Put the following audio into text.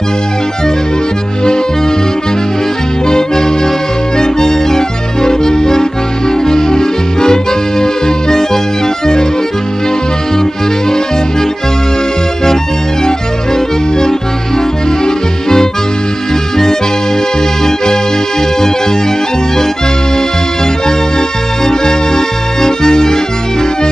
Música